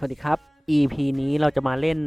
สวัสดีครับ EP นี้เราจะมาเล่น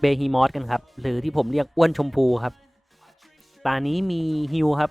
เบฮีมอสกันครับ หรือที่ผมเรียกอ้วนชมพูครับ ตานี้มีฮิวครับ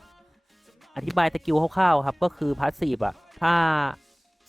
อธิบายสกิลคร่าวๆครับ ก็คือพาสซีฟอะถ้า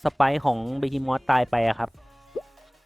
สไปของเบฮีมอสตายไปอะครับ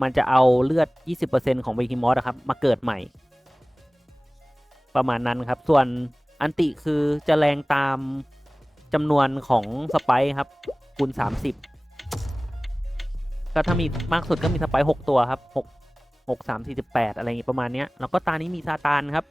มันจะเอาเลือด 20%ของเบฮีมอสอะครับ มาเกิดใหม่ ประมาณนั้นครับ ส่วนอันติคือจะแรงตามจำนวนของสไปครับคูณ30 ก็ถ้ามีมากสุดก็มีสไปหกตัวครับหกหกสามสี่สิบแปดอะไรอย่างงี้ประมาณเนี้ยแล้วก็ตานี้มีซาตานครับ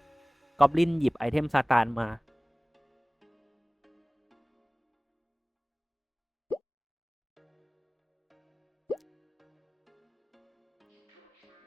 กอบลินหยิบไอเทมซาตานมา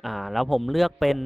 อ่า แล้วผมเลือกเป็น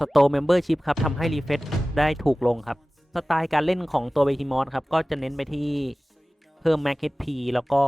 สโต r เมมเบอร์ชิพครับทำให้รีเฟซได้ถูกลงครับ สไตล์การเล่นของตัวเบคิมอสครับ ก็จะเน้นไปที่เพิ่มแม็กเฮดพีแล้วก็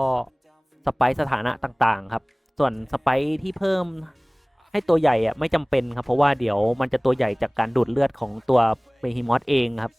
สไปซ์สถานะต่างๆ ครับ ส่วนสไปซ์ที่เพิ่มให้ตัวใหญ่อะไม่จำเป็นครับ เพราะว่าเดี๋ยวมันจะตัวใหญ่จากการดูดเลือดของตัวเบฮิมอสเองครับ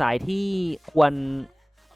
สายที่ควร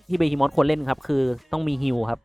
ที่เบฮิมอสควรเล่นครับ คือต้องมีฮิลครับ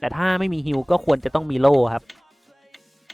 แต่ถ้าไม่มีฮิลก็ควรจะต้องมีโล่ครับ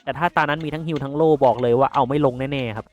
แต่ถ้าตานั้นมีทั้งฮิลทั้งโล่บอกเลยว่าเอาไม่ลงแน่ๆครับ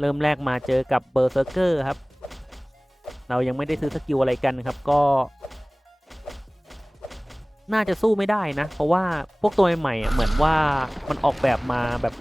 เริ่มแรกมาเจอกับเบอร์เซอร์เกอร์ครับ เรายังไม่ได้ซื้อสกิลอะไรกันครับก็ น่าจะสู้ไม่ได้นะ เพราะว่าพวกตัวใหม่เหมือนว่ามันออกแบบมาแบบ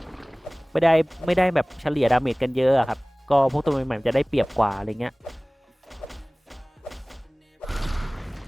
ไม่ได้ไม่ได้แบบเฉลี่ยดาเมจกันเยอะครับ ก็พวกตัวใหม่ๆจะได้เปรียบกว่าอะไรเงี้ย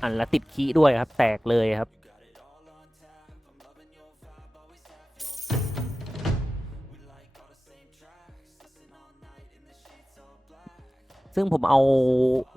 อันละติดคีด้วยครับ แตกเลยครับ ซึ่งผมเอา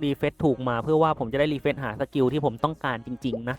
รีเฟซถูกมาเพื่อว่าผมจะได้รีเฟซหาสกิลที่ผมต้องการจริง ๆ นะ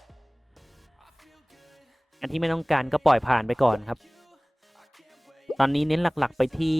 อันที่ไม่ต้องการก็ปล่อยผ่านไปก่อนครับ ตอนนี้เน้นหลักๆไปที่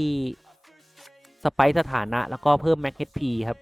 สไปสถานะแล้วก็เพิ่มแม็กเฮดพีครับ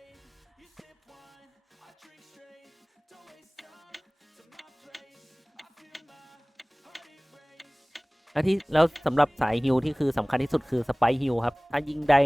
แล้วที่แล้วสำหรับสายฮิลที่คือสำคัญที่สุดคือสไปฮิลครับ ถ้ายิงได้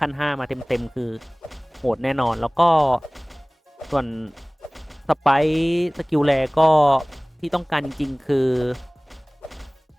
ขั้น 5 มาเต็ม ๆ คือ หดแน่นอน แล้วก็ส่วนสไปสกิลแรก็ที่ต้องการจริง ๆ คือ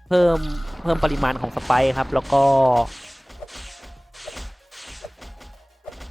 เพิ่มเพิ่มปริมาณของสไปครับ แล้วก็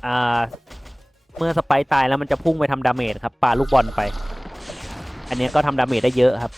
อ่าเมื่อสไปตายแล้วมันจะพุ่งไปทำดาเมจครับปาลูกบอลไป อันนี้ก็ทำดาเมจได้เยอะครับ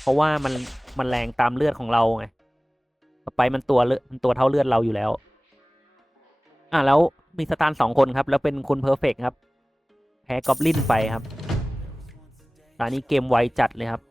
เพราะว่ามันมันแรงตามเลือดของเราไงสไปมันตัวเลือดมันตัวเท่าเลือดเราอยู่แล้ว อะแล้ว มีสตาร์สองคนครับ แล้วเป็นคุณเพอร์เฟกครับ แพ้กอบลินไปครับ ตอนนี้เกมไวจัดเลยครับ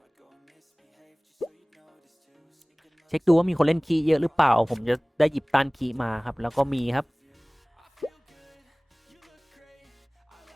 เช็คดูว่ามีคนเล่นคีย์เยอะหรือเปล่า ผมจะได้หยิบต้านคีย์มาครับ แล้วก็มีครับ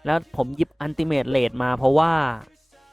แล้วผมหยิบอันติเมตเลดมาเพราะว่า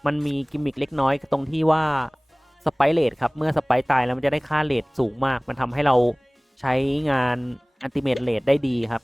มันมีกิมมิคเล็กน้อยตรงที่ว่าสไปเลดครับ เมื่อสไปตายแล้วมันจะได้ค่าเลดสูงมาก มันทำให้เราใช้งานอันติเมตเลดได้ดีครับ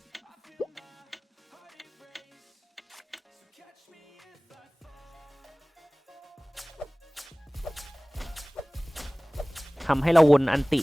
ทำให้เราวนอันติ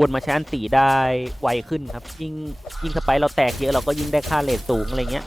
วนมาใช้อันติได้ไวขึ้นครับ ยิ่งยิ่งสไปเราแตกเยอะเราก็ยิ่งได้ค่าเลทสูงอะไรเงี้ย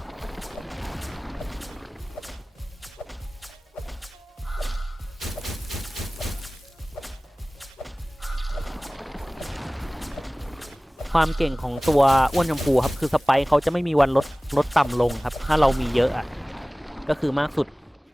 ความเก่งของตัวอ้วนชมพูครับคือสไปเขาจะไม่มีวันลดลดต่ำลงครับ ถ้าเรามีเยอะอะก็คือมากสุด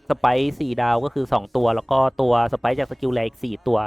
สไปสี่ดาวก็คือสองตัว แล้วก็ตัวสไปจากสกิลแรอีกสี่ตัว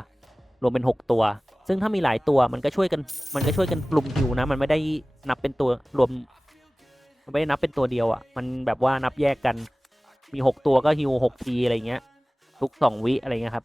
รวมเป็นหกตัว ซึ่งถ้ามีหลายตัวมันก็ช่วยกันมันก็ช่วยกันกลุ่มฮิวนะ มันไม่ได้นับเป็นตัวรวมมันไม่ได้นับเป็นตัวเดียวอะ่ะ มันแบบว่านับแยกกัน มีหกตัวก็ฮิวหกทีอะไรเงี้ย ทุกสองวิอะไรเงี้ยครับ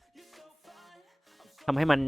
ทำให้มัน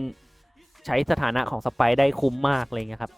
ใช้สถานะของสไปได้คุ้มมากอะไรเงี้ยครับ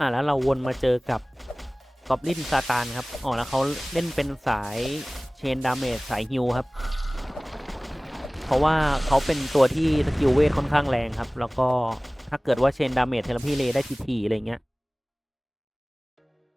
อ่าแล้วเราวนมาเจอกับกอบลินซาตานครับอ๋อแล้วเขาเล่นเป็นสายเชนดาเมจสายฮิวครับ เพราะว่าเขาเป็นตัวที่สกิลเวทค่อนข้างแรงครับ แล้วก็ถ้าเกิดว่าเชนดาเมจเทเลพีเลได้ทีๆอะไรเงี้ย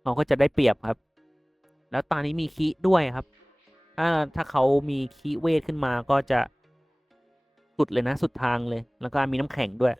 เขาก็จะได้เปรียบครับ แล้วตอนนี้มีคีด้วยครับ ถ้าถ้าเขามีคีเวทขึ้นมาก็จะสุดเลยนะสุดทางเลย แล้วก็มีน้ำแข็งด้วย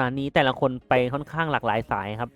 ตอนนี้แต่ละคนไปค่อนข้างหลากหลายสายครับ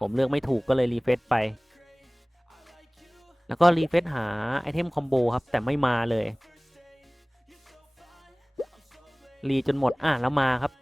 ผมเลือกไม่ถูกก็เลยรีเฟซไป แล้วก็รีเฟซหาไอเทมคอมโบครับ แต่ไม่มาเลย รีจนหมดอะแล้วมาครับ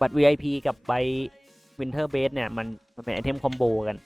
บัตร VIP กับใบ Winter Base เนี่ย มันมันเป็นไอเทมคอมโบกัน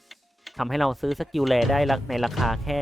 ทำให้เราซื้อสกิลแรได้ในราคาแค่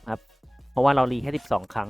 120 ครับ เพราะว่าเรารีแค่ 12 ครั้ง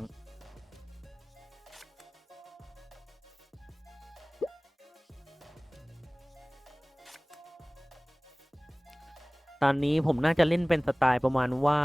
ตอนนี้ผมน่าจะเล่นเป็นสไตล์ประมาณว่า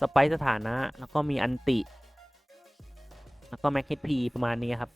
สไปสถานะ แล้วก็มีอันติ แล้วก็แม็กเฮดพีประมาณนี้ครับ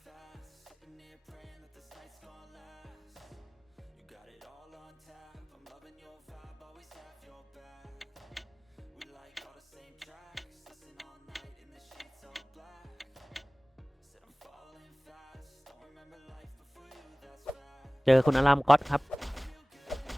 เจอคุณอารามก๊อตครับ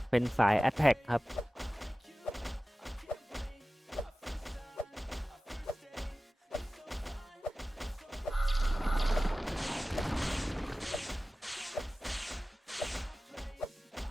เป็นสายแอตแทกครับ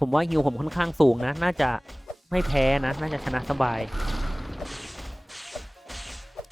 ผมว่าฮิวผมค่อนข้างสูงนะ น่าจะไม่แพ้นะ น่าจะชนะสบาย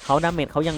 เขาดาเมจเขายัง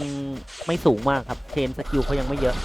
ไม่สูงมากครับเชนสกิลเขายังไม่เยอะ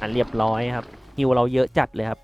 อะเรียบร้อยครับฮิวเราเยอะจัดเลยครับ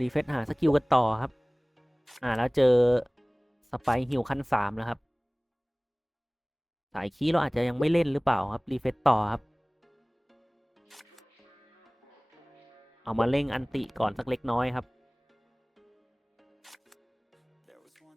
รีเฟซหาสกิลกันต่อครับ อ่าแล้วเจอสไปร์ฮิวขั้นสามแล้วครับ สายคีย์เราอาจจะยังไม่เล่นหรือเปล่าครับ รีเฟซต่อครับ เอามาเร่งอันติก่อนสักเล็กน้อยครับ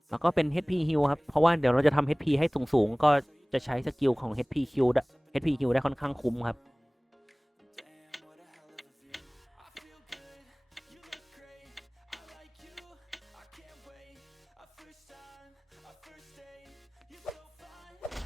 แล้วก็เป็น HP heal ครับ เพราะว่าเดี๋ยวเราจะทำ HP ให้สูงๆ ก็จะใช้สกิลของ HP Q ได้ HP h e a ได้ค่อนข้างคุ้มครับ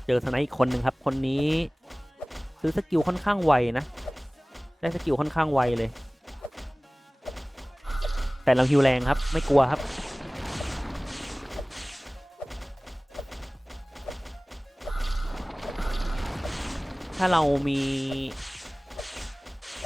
เจอสไนป์อีกคนหนึ่งครับ คนนี้ ซื้อสกิลค่อนข้างไวนะ ได้สกิลค่อนข้างไวเลย แต่เราฮิวแรงครับ ไม่กลัวครับ ถ้าเรามี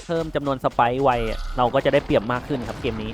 เพิ่มจำนวนสไปร์ไวเราก็จะได้เปรียบมากขึ้นครับเกมนี้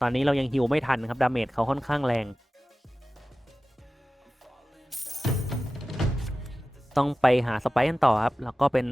ตอนนี้เรายังฮิวไม่ทันครับ ดาเมจเขาค่อนข้างแรง ต้องไปหาสไปร์กันต่อครับ แล้วก็เป็น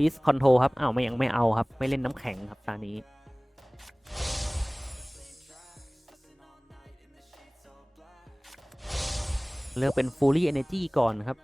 ดิสคอนโทรครับอ้าวไม่ยังไม่เอาครับ ไม่เล่นน้ำแข็งครับตอนนี้เลือกเป็น Fully Energy ก่อนครับ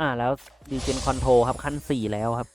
อ่าแล้ว Regen Control ครับ ขั้น 4 แล้วครับ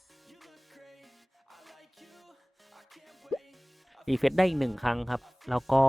รีเฟซได้อีกหนึ่งครั้งครับ แล้วก็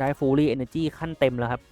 ได้ Fully Energy ขั้นเต็มแล้วครับ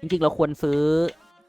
จริงๆ เราควรซื้อ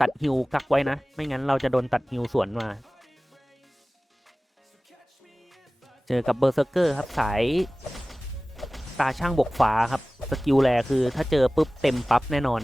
ตัดฮิวกักไว้นะ ไม่งั้นเราจะโดนตัดฮิวสวนมา เจอกับเบอร์เซอร์เกอร์ครับสายตาช่างบกฟ้าครับ สกิลแรคือถ้าเจอปุ๊บเต็มปั๊บแน่นอน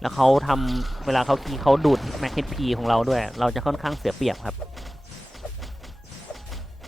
แล้วเขาทำเวลาเขาคีเขาดูดแม็กเฮดพีของเราด้วย เราจะค่อนข้างเสียเปรียบครับ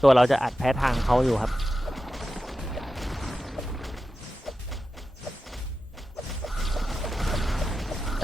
ตัวเราจะอัดแพ้ทางเขาอยู่ครับ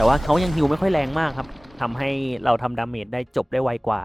แต่ว่าเขายังฮิวไม่ค่อยแรงมากครับทำให้เราทำดาเมจได้จบได้ไวกว่า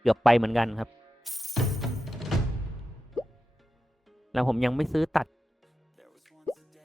เกือบไปเหมือนกันครับ แล้วผมยังไม่ซื้อตัด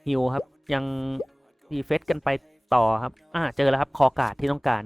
ฮิวครับ ยังรีเฟซกันไปต่อครับอ่าเจอแล้วครับคอกาดที่ต้องการ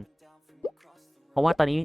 เพราะว่าตอนนี้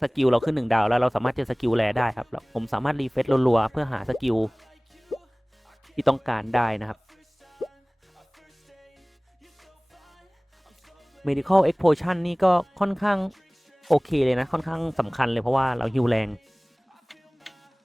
สกิลเราขึ้นหนึ่งดาวแล้วเราสามารถเจอสกิลแรได้ครับผมสามารถรีเฟซรัวๆเพื่อหาสกิลที่ต้องการได้นะครับ medical explosion นี่ก็ค่อนข้างโอเคเลยนะ ค่อนข้างสำคัญเลยเพราะว่าเราฮิวแรง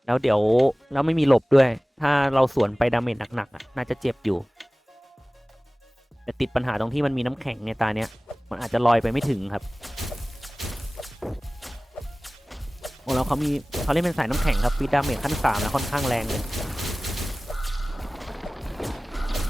แล้วเดี๋ยวเราไม่มีหลบด้วย ถ้าเราสวนไปดาเมจหนักๆอะน่าจะเจ็บอยู่ แต่ติดปัญหาตรงที่มันมีน้ำแข็งในตาเนี้ย มันอาจจะลอยไปไม่ถึงครับโอ้แล้วเขามีเขาเล่นเป็นสายน้ำแข็งครับฟีดดาเมจขั้นสามแล้วค่อนข้างแรงเลย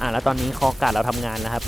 อ่าแล้วตอนนี้คอกาดเราทำงานแล้วครับ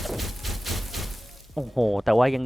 โอ้โห แต่ว่ายัง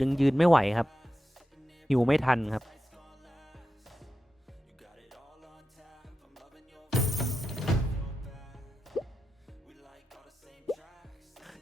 ยังยืนไม่ไหวครับ หิวไม่ทันครับ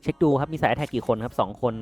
เช็คดูครับมีสายแอ t แทกกี่คนครับสองคน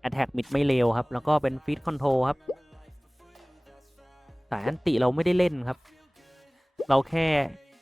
แอ t แทกมิดไม่เลวครับ แล้วก็เป็นฟีดคอนโทรครับ สายอันติเราไม่ได้เล่นครับ เราแค่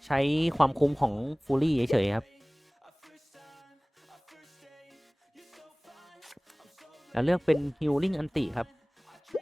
ใช้ความคุ้มของฟูลี่เฉยๆครับ แล้วเลือกเป็นฮิลลิ่งอันติครับ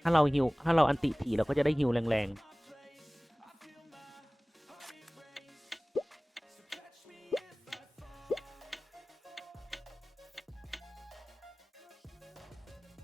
ถ้าเราฮิลถ้าเราอันติถี่เราก็จะได้ฮิลแรงๆ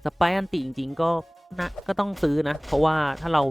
สไปอันติจริง ๆ ก็นะก็ต้องซื้อนะ เพราะว่าถ้าเรา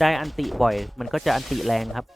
ได้อันติบ่อย มันก็จะอันติแรงครับ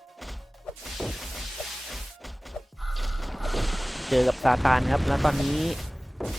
เจอกับซาตานครับ แล้วตอนนี้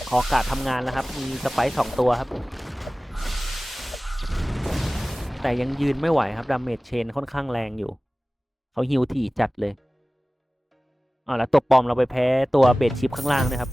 ขอกาดทำงานแล้วครับ มีสไปร์สองตัวครับ แต่ยังยืนไม่ไหวครับดาเมจเชนค่อนข้างแรงอยู่ เขาฮิวถี่จัดเลยอ่าแล้วตัวปอมเราไปแพ้ตัวเบดชิปข้างล่างนะครับ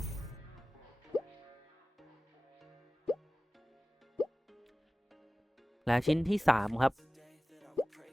และชิ้นที่สามครับ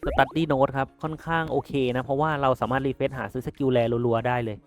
สตัดดี้โน e ครับ ค่อนข้างโอเคนะ เพราะว่าเราสามารถรีเฟซหาซื้อสกิลแรรัวๆได้เลย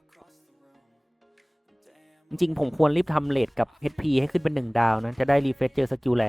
จริงๆผมควรรีบทำเลทกับ HP ให้ขึ้นเป็นหนึ่งดาวนะ จะได้รีเฟซเจอสกิลแร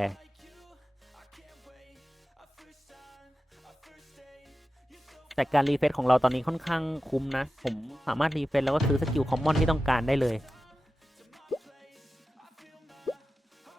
แต่การรีเฟซของเราตอนนี้ค่อนข้างคุ้มนะ ผมสามารถรีเฟซแล้วก็ซื้อสกิลคอมมอนที่ต้องการได้เลย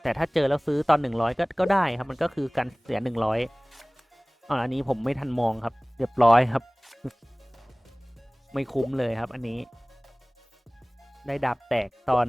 แต่ถ้าเจอแล้วซื้อตอนหนึ่งร้อยก็ก็ได้ครับ มันก็คือการเสียหนึ่งร้อยอ๋ออันนี้ผมไม่ทันมองครับ เรียบร้อยครับ ไม่คุ้มเลยครับ อันนี้ ได้ดาบแตกตอน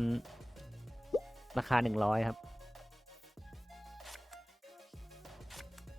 ราคาหนึ่งร้อยครับ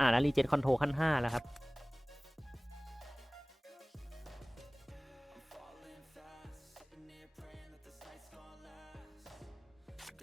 อ่าแล้วรีเจนคอนโทรขั้นห้าแล้วครับ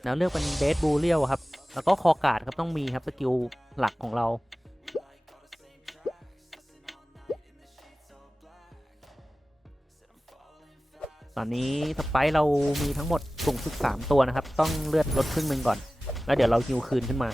แล้วเลือกเป็นเบสบูเรียลครับ แล้วก็คอกาดครับต้องมีครับ สกิลหลักของเรา อนนี้สไปเรามีทั้งหมดสูงสุดสามตัวนะครับ ต้องเลือดลดครึ่งหนึ่งก่อน แล้วเดี๋ยวเราฮิวคืนขึ้นมา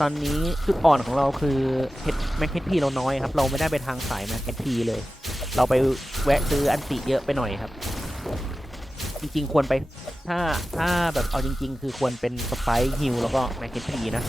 ตอนนี้จุดอ่อนของเราคือเฮดแม็กเฮดพีเราน้อยครับ เราไม่ได้ไปทางสายแม็กเฮดพีเลย เราไปแวะซื้ออันติเยอะไปหน่อยครับ จริงๆควรไปถ้าถ้าแบบเอาจริง ๆ คือควรเป็นสไปฮิลแล้วก็แม็กเฮดพีนะ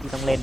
ที่ต้องเล่น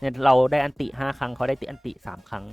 เนี่ยเราได้อันติห้าครั้งเขาได้ติอันติสามครั้ง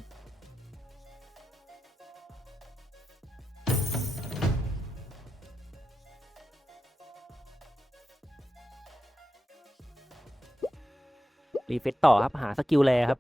รีเฟซต่อครับ หาสกิลแรครับ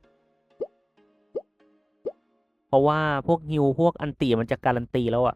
เพราะว่าพวกฮิวพวกอันตีมันจะการันตีแล้วอะ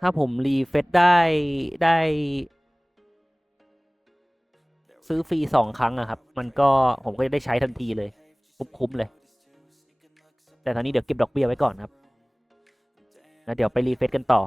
ถ้าผมรีเฟซได้ได้ ซื้อฟรีสองครั้งอะครับ มันก็ผมก็จะได้ใช้ทันทีเลย คุ้มๆเลย แต่ตอนนี้เดี๋ยวเก็บดอกเบี้ยไว้ก่อนครับ แล้วเดี๋ยวไปรีเฟซกันต่อ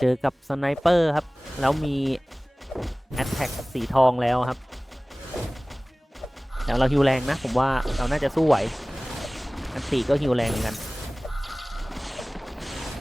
เจอกับสไนเปอร์ครับ แล้วมีแอตแทกสีทองแล้วครับแต่เราฮิวแรงนะ ผมว่าเราน่าจะสู้ไหว อันตีก็ฮิวแรงเหมือนกัน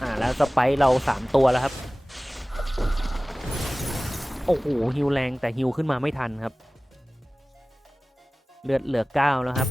อ่าแล้วสไปร์เราสามตัวแล้วครับ โอ้โหฮิวแรงแต่ฮิวขึ้นมาไม่ทันครับ เลือดเหลือเก้าแล้วครับ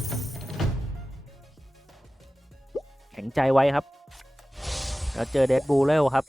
แข็งใจไว้ครับ แล้วเจอเดดบูเรลครับ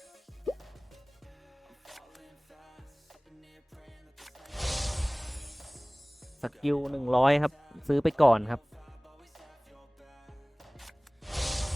สกิลหนึ่งร้อยครับ ซื้อไปก่อนครับ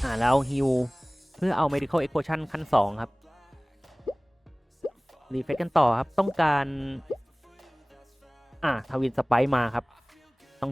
อ่าแล้วฮิวเพื่อเอา medical explosion ขั้นสองครับรีเฟซกันต่อครับต้องการ อ่าทวินสไปมาครับ ต้อง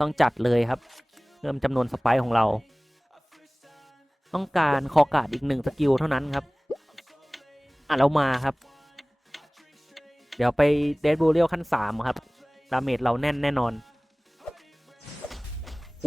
ต้องจัดเลยครับเพิ่มจำนวนสไปของเรา ต้องการคอกาดอีกหนึ่งสกิลเท่านั้นครับอะแล้วมาครับ เดี๋ยวไปเดดบูเรียลขั้นสามครับ ดาเมจเราแน่นแน่นอน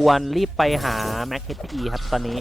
ควรรีบไปหาแม็กเฮทีครับตอนนี้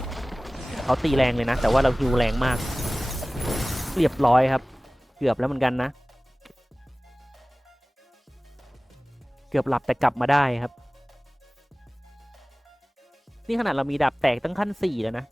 เขาตีแรงเลยนะ แต่ว่าเราฮิวแรงมาก เรียบร้อยครับ เกือบแล้วเหมือนกันนะ เกือบหลับแต่กลับมาได้ครับ นี่ขนาดเรามีดาบแตกตั้งขั้นสี่แล้วนะ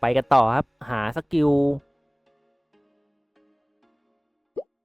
ไปกันต่อครับ หาสกิล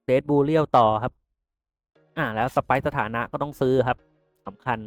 เดดบูเรียลต่อครับ อ่าแล้วสไปสถานะก็ต้องซื้อครับสำคัญ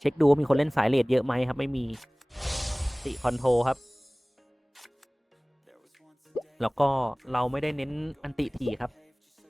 เช็คดูว่ามีคนเล่นสายเลดเยอะไหมครับ ไม่มีติคอนโทรครับ แล้วก็เราไม่ได้เน้นอันติทีครับ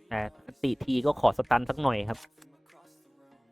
แต่อันติทีก็ขอสตันสักหน่อยครับ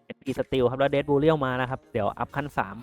เอปีสติลครับ แล้วเดดบูเรียลมานะครับ เดี๋ยวอัพขั้นสาม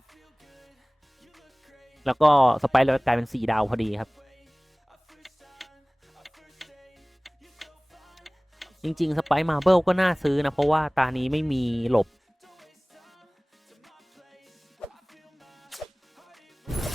แล้วก็สไปร์เรากลายเป็นสี่ดาวพอดีครับ จริงๆสไปร์มาเบิลก็น่าซื้อนะ เพราะว่าตานี้ไม่มีหลบ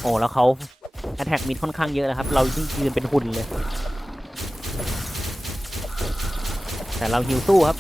โอ้แล้วเขา a t t a c k มิดค่อนข้างเยอะนะครับ เรายืนเป็นหุ่นเลย แต่เราฮิวสู้ครับ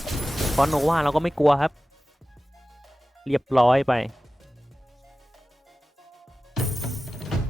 ฟอนโนวาเราก็ไม่กลัวครับ เรียบร้อยไป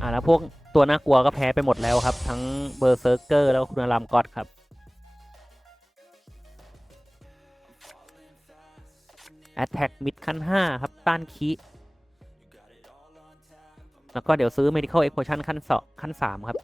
อ่าแล้วพวกตัวน่ากลัวก็แพ้ไปหมดแล้วครับ ทั้งเบอร์เซอร์เกอร์แล้วก็คุณอารามกอดครับ Attack มิดขั้น 5 ครับ ต้านคีแล้วก็เดี๋ยวซื้อ Medical Explosion ขั้นสองขั้น 3 ครับ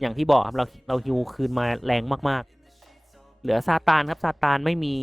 อย่างที่บอกครับ เราเราฮิวคืนมาแรงมาก ๆ เหลือซาตานครับซาตานไม่มี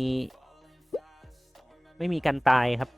ไม่มีกันตายครับ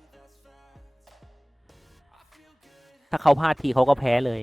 ถ้าเขาพลาดทีเขาก็แพ้เลย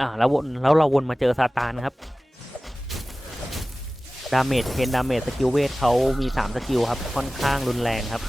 อ่าแล้ววนแล้วเราวนมาเจอซาตานครับ ดาเมจเคนดาเมจสกิลเวทเขามีสามสกิลครับค่อนข้างรุนแรงครับ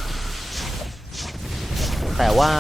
แต่ว่า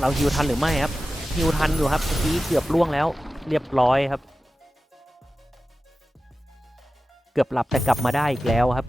เราฮิวทันหรือไม่ครับฮิวทันอยู่ครับเมื่อกี้เกือบล่วงแล้ว เรียบร้อยครับ เกือบหลับแต่กลับมาได้อีกแล้วครับ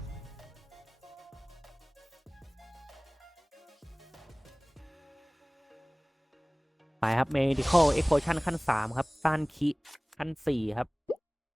ไปครับ medical explosion ขั้น 3 ครับ ต้านคิขั้น 4 ครับ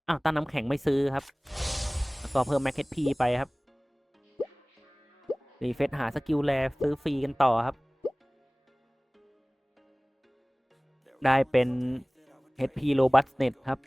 อ้าวต้านน้ำแข็งไม่ซื้อครับ แล้วก็เพิ่ม max HP ไปครับ รีเฟซหาสกิลแลซื้อฟรีกันต่อครับ ได้เป็น HP robustness ครับ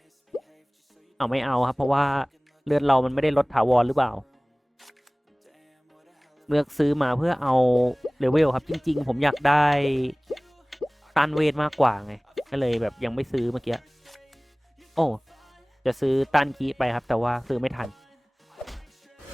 เอาไม่เอาครับ เพราะว่าเลือดเรามันไม่ได้ลดถาวรหรือเปล่า เลือกซื้อมาเพื่อเอาเลเวลครับ จริง ๆ ผมอยากได้ ต้านเวทมากกว่าไง ก็เลยแบบยังไม่ซื้อเมื่อกี้ โอ้ จะซื้อต้านคีไปครับ แต่ว่าซื้อไม่ทัน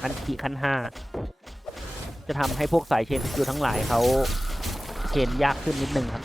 ต้นคีขั้นห้า จะทำให้พวกสายเชนสกิลทั้งหลายเขาเชนยากขึ้นนิดนึงครับ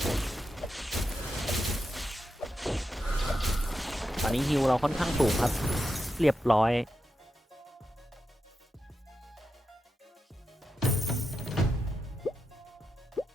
ตอนนี้ฮิวเราค่อนข้างสูงครับ เรียบร้อย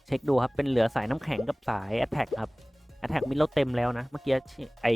เช็คดูครับ เป็นเหลือสายน้ำแข็งกับสาย a t t a c k ครับ a t t a c k มิดเราเต็มแล้วนะ เมื่อกี้ไอ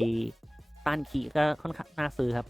ต้านขีก็ค่อนข้างน่าซื้อครับ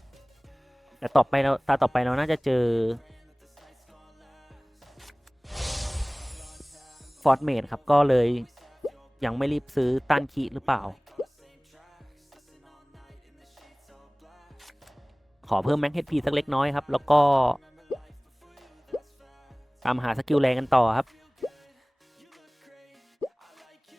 แต่ต่อไปเราตาต่อไปเราน่าจะเจอฟอร์ดเมดครับ ก็เลยยังไม่รีบซื้อต้านขีหรือเปล่า ขอเพิ่มแม็กเฮดพีสักเล็กน้อยครับ แล้วก็ตามหาสกิลแรงกันต่อครับ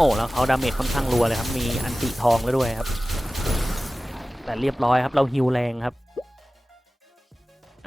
อ้แล้วเขาดาเมจค่อนข้างรัวเลยครับ มีอันติทองแล้วด้วยครับ แต่เรียบร้อยครับ เราฮิวแรงครับ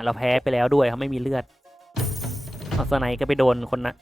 เราแพ้ไปแล้วด้วยครับไม่มีเลือดเอาสไนก็ไปโดนคนนะ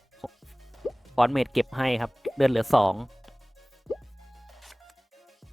ฟอนเมดเก็บให้ครับ เลือดเหลือสอง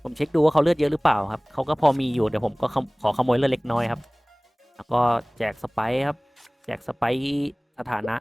ผมเช็คดูว่าเขาเลือดเยอะหรือเปล่าครับ เขาก็พอมีอยู่เดี๋ยวผมก็ขอขโมยเลือดเล็กน้อยครับ แล้วก็แจกสไปครับ แจกสไปสถานะ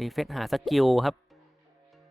รีเฟซหาสกิลครับ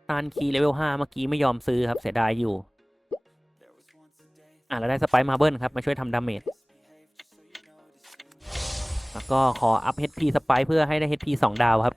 ตานคีเลเวลห้าเมื่อกี้ไม่ยอมซื้อครับเสียดายอยู่ อะเราได้สไปร์มาเบิลครับ มาช่วยทำดาเมจแล้วก็ขออัพ HP สไปร์เพื่อให้ได้ HP 2 ดาวครับ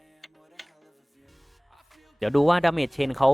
เดี๋ยวดูว่าดาเมจเชนเขา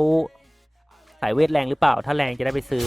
สายเวทแรงหรือเปล่า ถ้าแรงจะได้ไปซื้อ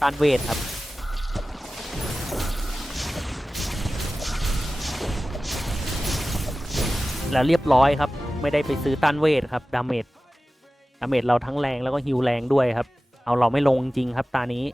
ตานเวทครับ แล้วเรียบร้อยครับ ไม่ได้ไปซื้อต้านเวทครับดาเมจดาเมจเราทั้งแรงแล้วก็ฮิวแรงด้วยครับ เอาเราไม่ลงจริงครับตานี้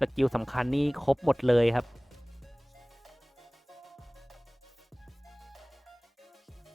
สกิลสำคัญนี่ครบหมดเลยครับ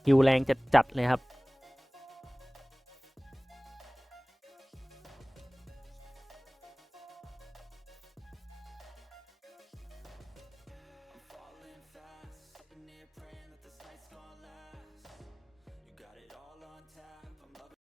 ฮิวแรงจัดจัดๆเลยครับ